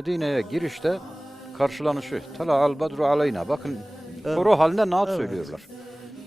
Medine'ye girişte karşılanışı. Tala al badru aleyna. Bakın Evet. koro halinde naat Evet. söylüyorlar.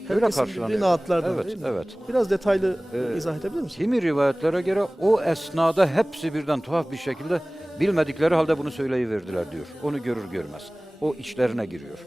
Öyle Herkesin karşılanıyor. naatlardan Evet, değil mi? evet. Biraz detaylı Ee, izah edebilir misin? Kimi rivayetlere göre o esnada hepsi birden tuhaf bir şekilde bilmedikleri halde bunu söyleyiverdiler diyor. Onu görür görmez. O içlerine giriyor.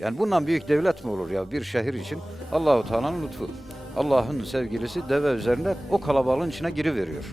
Yani bundan büyük devlet mi olur ya bir şehir için? Allahu Teala'nın lütfu. Allah'ın sevgilisi deve üzerinde o kalabalığın içine giriveriyor.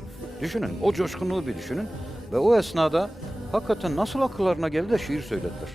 Düşünün, o coşkunluğu bir düşünün. Ve o esnada hakikaten nasıl akıllarına geldi de şiir söylediler.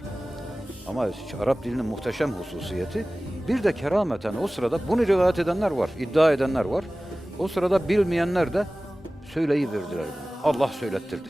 Ama Arap dilinin muhteşem hususiyeti bir de kerameten o sırada bunu rivayet edenler var, iddia edenler var. O sırada bilmeyenler de söyleyiverdiler bunu. Allah söylettirdi.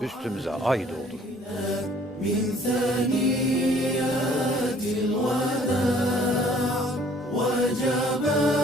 Üstümüze ay doğdu. وجب الشكر